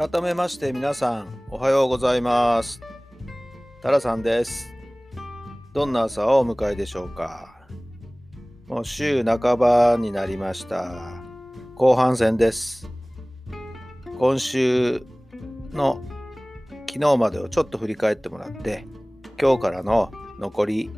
改めまして皆さんおはようございます。タラさんです。どんな朝をお迎えでしょうか。もう週半ばになりました。後半戦です。今週の昨日までをちょっと振り返ってもらって今日からの残り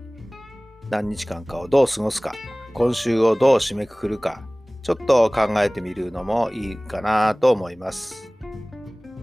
何日間かをどう過ごすか。今週をどう締めくくるかちょっと考えてみるのもいいかなと思います。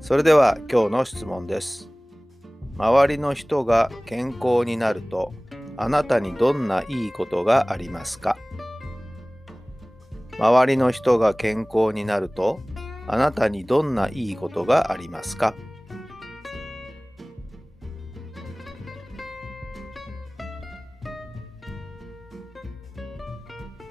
それでは今日の質問です。周りの人が健康になるとあなたにどんないいことがありますか？周りの人が健康になるとあなたにどんないいことがありますか？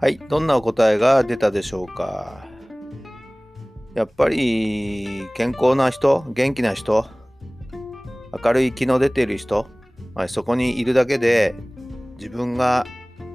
はい、どんなお答えが出たでしょうか？やっぱり健康な人、元気な人、明るい気の出ている人、はい、そこにいるだけで自分が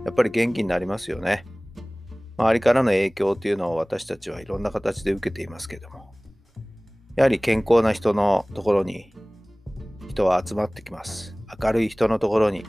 やっぱり元気になりますよね。周りからの影響というのを私たちはいろんな形で受けていますけども、やはり健康な人のところに人は集まってきます。明るい人のところに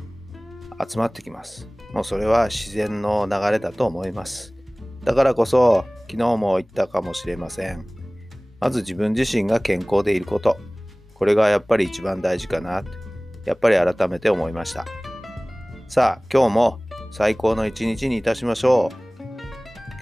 集まってきます。もうそれは自然の流れだと思います。だからこそ昨日も言ったかもしれません。まず自分自身が健康でいること。これがやっぱり一番大事かなってやっぱり改めて思いました。さあ今日も最高の一日にいたしましょう。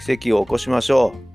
奇跡を起こしましょう。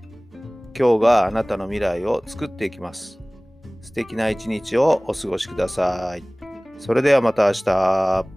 今日があなたの未来を作っていきます。素敵な一日をお過ごしください。それではまた明日。